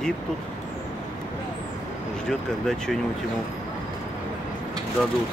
сидит тут, ждет, когда что-нибудь ему дадут.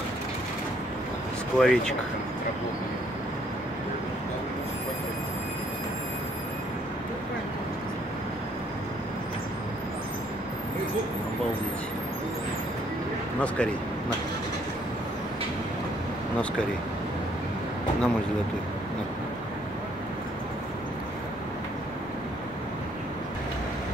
Скворечек. Обалдеть. На скорей. На. На скорей. На мой золотой. На.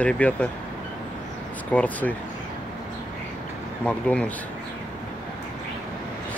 Ребята скворцы Макдональдс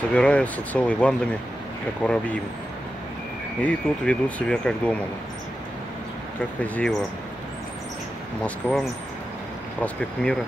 собираются целыми бандами, как воробьи. И тут ведут себя как дома, как хозяева. Москва, проспект Мира,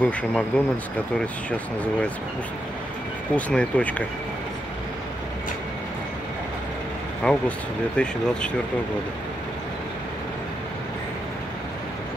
бывший Макдональдс, который сейчас называется Вкус... Вкусная точка. Август 2024 года.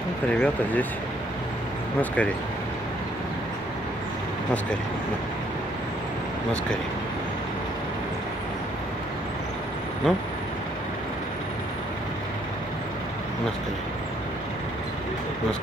Вот ребята здесь. На скорее. На, на скорее. Ну? На скорее. На.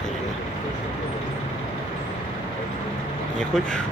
Не хочешь?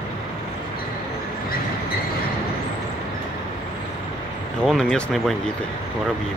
А он и местные бандиты, воробьи.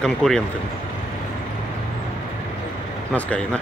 Конкуренты. На скорее, на.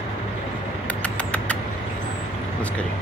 На скорее.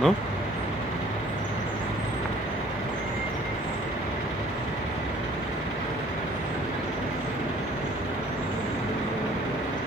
Ну?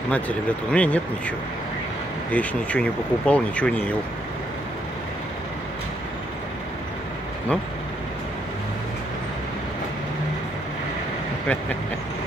Нате, ребята, у меня нет ничего. Я еще ничего не покупал, ничего не ел. Ну?